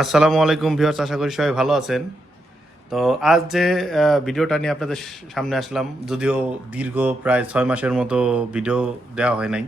আসসালামু আলাইকুম ভিউয়ার্স, আশা করি সবাই ভালো আছেন। তো আজ যে ভিডিওটা নিয়ে আপনাদের সামনে আসলাম, যদিও দীর্ঘ প্রায় ছয় মাসের মতো ভিডিও দেওয়া হয় নাই।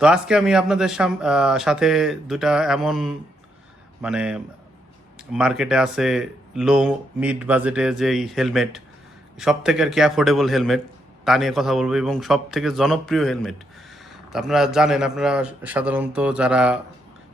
তো আজকে আমি আপনাদের সাথে দুটা এমন মানে মার্কেটে আছে লো মিড বাজেটে যেই হেলমেট সব থেকে আর কি অ্যাফোর্ডেবল হেলমেট, তা নিয়ে কথা বলব, এবং সব থেকে জনপ্রিয় হেলমেট। আপনারা জানেন, আপনারা সাধারণত যারা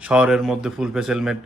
শহরের মধ্যে ফুল ফেস হেলমেট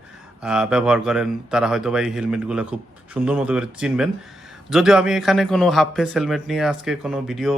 ব্যবহার করেন, তারা হয়তো বা এই হেলমেটগুলো খুব সুন্দর মতো করে চিনবেন। যদিও আমি এখানে কোনো হাফ ফেস হেলমেট নিয়ে আজকে কোনো ভিডিও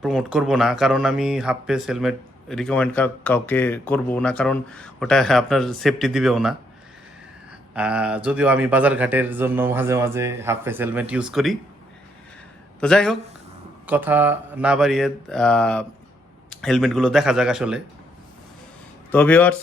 প্রমোট করব না, কারণ আমি হাফ ফেস হেলমেট রিকমেন্ড কাউকে করব না, কারণ ওটা আপনার সেফটি দিবেও না। যদিও আমি বাজারঘাটের জন্য মাঝে মাঝে হাফ ফেস হেলমেট ইউজ করি। তো যাই হোক, কথা না বাড়িয়ে হেলমেটগুলো দেখা যাক আসলে। তো ভিওয়ার্স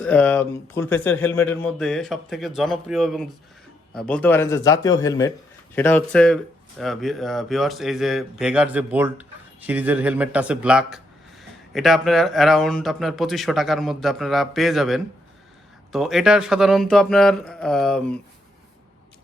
ফুল ফেসের হেলমেটের মধ্যে সব থেকে জনপ্রিয় এবং বলতে পারেন যে জাতীয় হেলমেট সেটা হচ্ছে ভিওয়ার্স এই যে ভেগার যে বোল্ট সিরিজের হেলমেটটা আছে ব্ল্যাক এটা আপনার অ্যারাউন্ড আপনার পঁচিশশো টাকার মধ্যে আপনারা পেয়ে যাবেন। তো এটা সাধারণত আপনার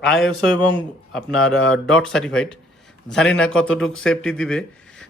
আইএসও এবং আপনার ডট সার্টিফাইড জানি না কতটুকু সেফটি দিবে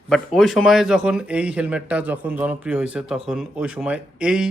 বাট ওই সময়ে যখন এই হেলমেটটা যখন জনপ্রিয় হয়েছে, তখন ওই সময় এই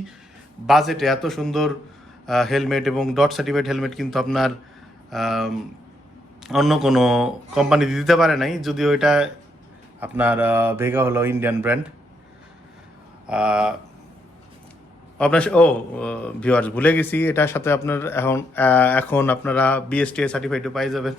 বাজেটে এত সুন্দর হেলমেট এবং ডট সার্টিফাইড হেলমেট কিন্তু আপনার অন্য কোনো কোম্পানি দিতে পারে নাই, যদিও এটা আপনার ভেগা হলো ইন্ডিয়ান ব্র্যান্ড আপনার ও ভিউয়ার্স ভুলে গেছি, এটার সাথে আপনার এখন এখন আপনারা বিএসটিএ সার্টিফাইডও পাই যাবেন।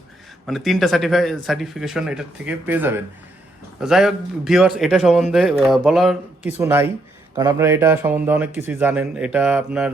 মানে তিনটা সার্টিফাই সার্টিফিকেশন এটার থেকে পেয়ে যাবেন। যাই হোক ভিউয়ার্স এটা সম্বন্ধে বলার কিছু নাই। কারণ আপনারা এটা সম্বন্ধে অনেক কিছুই জানেন। এটা আপনার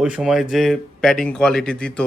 ওই সময় যে প্যাডিং কোয়ালিটি দিত,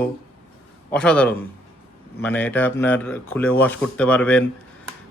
অসাধারণ। মানে এটা আপনার খুলে ওয়াশ করতে পারবেন।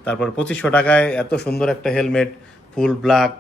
তারপর পঁচিশশো টাকায় এত সুন্দর একটা হেলমেট ফুল ব্ল্যাক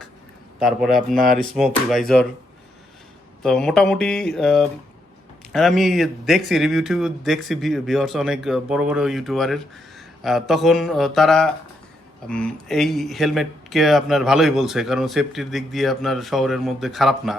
তারপরে আপনার স্মোক ভাইজর তো মোটামুটি আমি দেখছি রিভিউ টিভিউ দেখছি ভিউয়ার্স অনেক বড় বড় ইউটিউবারের তখন তারা এই হেলমেটকে আপনার ভালোই বলছে, কারণ সেফটির দিক দিয়ে আপনার শহরের মধ্যে খারাপ না।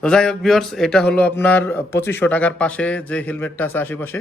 তো যাই হোক ভিউয়ার্স এটা হলো আপনার পঁচিশশো টাকার পাশে যে হেলমেটটা আছে আশেপাশে।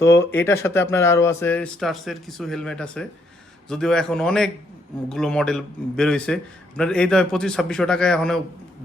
তো এটার সাথে আপনার আরও আছে স্টার্সের কিছু হেলমেট আছে। যদিও এখন অনেকগুলো মডেল বেরোইছে। আপনার এই দামে পঁচিশ, ছাব্বিশশো টাকায় এখন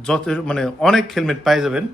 যত মানে অনেক হেলমেট পাই যাবেন।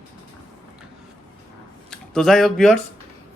তো যাই হোক ভিউয়ার্স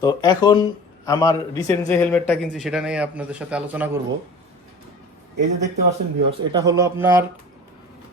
তো এখন আমার রিসেন্ট যে হেলমেটটা কিনছি, সেটা নিয়ে আপনাদের সাথে আলোচনা করব। এই যে দেখতে পাচ্ছেন ভিউয়ার্স এটা হলো আপনার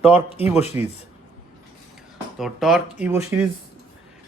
টর্ক ইভো সিরিজ। তো টর্ক ইভো সিরিজ,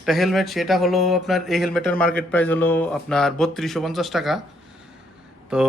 একটা হেলমেট সেটা হলো আপনার, এই হেলমেটের মার্কেট প্রাইস হলো আপনার বত্রিশশো পঞ্চাশ টাকা। তো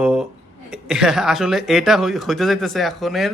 আসলে এটা হই- হইতে যাইতেছে এখনের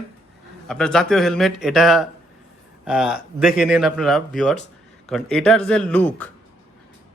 আপনার জাতীয় হেলমেট এটা দেখে নিন আপনারা ভিউয়ার্স কারণ এটার যে লুক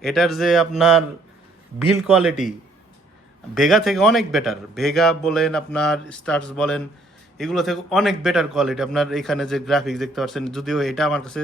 এটার যে আপনার বিল কোয়ালিটি ভেগা থেকে অনেক বেটার ভেগা বলেন আপনার স্টার্স বলেন, এগুলো থেকে অনেক বেটার কোয়ালিটি আপনার এখানে যে গ্রাফিক্স দেখতে পাচ্ছেন, যদিও এটা আমার কাছে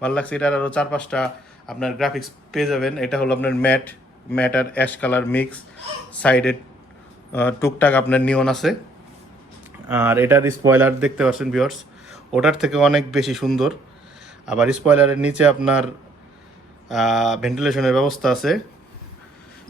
ভালো লাগছে, এটার আরও চার পাঁচটা আপনার গ্রাফিক্স পেয়ে যাবেন। এটা হলো আপনার ম্যাট ম্যাট আর অ্যাশ কালার মিক্স সাইডে টুকটাক আপনার নিয়ন আছে। আর এটার স্পয়লার দেখতে পাচ্ছেন ভিওর্স ওটার থেকে অনেক বেশি সুন্দর। আবার স্পয়লারের নিচে আপনার ভেন্টিলেশনের ব্যবস্থা আছে।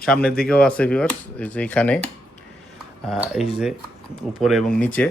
সামনের দিকেও আছে ভিউয়ার্স এই যে এইখানে এই যে উপরে এবং নিচে।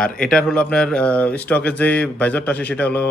আর এটার হলো আপনার স্টকের যে ভাইজরটা আছে, সেটা হলো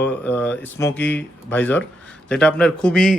স্মোকি ভাইজর যেটা আপনার খুবই,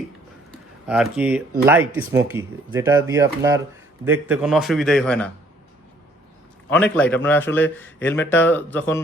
আর কি লাইট স্মোকি যেটা দিয়ে আপনার দেখতে কোনো অসুবিধাই হয় না। অনেক লাইট আপনারা আসলে হেলমেটটা যখন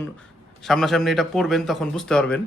সামনাসামনি এটা পরবেন, তখন বুঝতে পারবেন।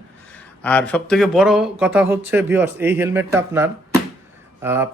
আর সব থেকে বড় কথা হচ্ছে ভিউয়ার্স এই হেলমেটটা আপনার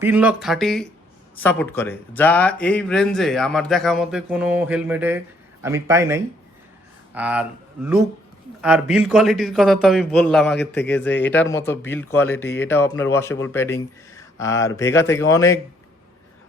পিনলক থার্টি সাপোর্ট করে। যা এই রেঞ্জে আমার দেখা মতে কোনো হেলমেটে আমি পাই নাই। আর লুক আর বিল কোয়ালিটির কথা তো আমি বললাম আগের থেকে যে এটার মতো বিল কোয়ালিটি এটাও আপনার ওয়াশেবল প্যাডিং আর ভেগা থেকে অনেক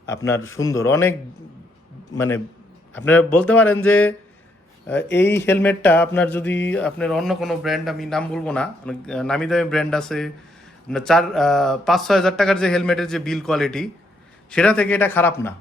আপনার সুন্দর, অনেক মানে আপনারা বলতে পারেন যে এই হেলমেটটা আপনার যদি আপনার অন্য কোনো ব্র্যান্ড আমি নাম বলব না অনেক নামি দামি ব্র্যান্ড আছে। চার পাঁচ, ছয় হাজার টাকার যে হেলমেটের যে বিল কোয়ালিটি সেটা থেকে এটা খারাপ না।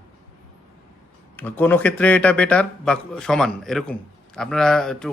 কোনো ক্ষেত্রে এটা বেটার বা সমান, এরকম। আপনারা একটু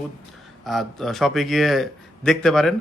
শপে গিয়ে দেখতে পারেন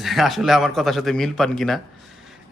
যে আসলে আমার কথার সাথে মিল পান কিনা।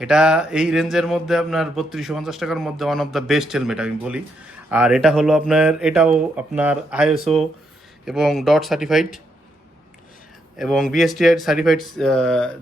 এটা এই রেঞ্জের মধ্যে আপনার বত্রিশশো পঞ্চাশ টাকার মধ্যে one of the best helmet আমি বলি। আর এটা হলো আপনার, এটাও আপনার আইএসও এবং ডট সার্টিফাইড এবং বিএসটিআই সার্টিফাইড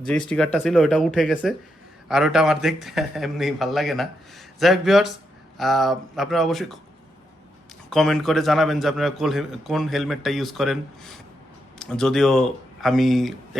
যে স্টিকারটা ছিল ওটা উঠে গেছে। আর ওটা আমার দেখতে এমনি ভালো লাগে না। যাই হোক ভিওর্স আপনারা অবশ্যই কমেন্ট করে জানাবেন যে আপনারা কোন কোন হেলমেটটা ইউজ করেন। যদিও আমি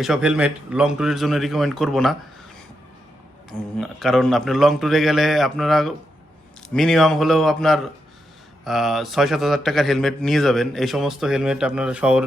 এসব হেলমেট লং ট্যুরের জন্য রিকমেন্ড করব না। কারণ আপনি লং ট্যুরে গেলে আপনারা মিনিমাম হলেও আপনার ছয় সাত হাজার টাকার হেলমেট নিয়ে যাবেন। এই সমস্ত হেলমেট আপনারা শহর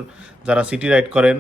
যারা সিটি রাইড করেন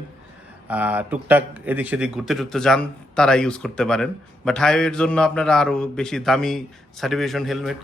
টুকটাক এদিক সেদিক ঘুরতে টুরতে যান তারা ইউজ করতে পারেন। বাট হাইওয়ের জন্য আপনারা আরও বেশি দামি সার্টিফিকেশন হেলমেট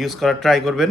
ইউজ করার ট্রাই করবেন।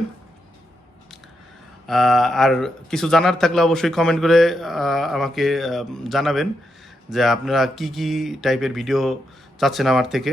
আর কিছু জানার থাকলে অবশ্যই কমেন্ট করে আমাকে জানাবেন যে আপনারা কি কি টাইপের ভিডিও চাচ্ছেন আমার থেকে।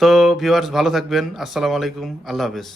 তো ভিউয়ার্স ভালো থাকবেন। আসসালামু আলাইকুম। আল্লাহ হাফেজ।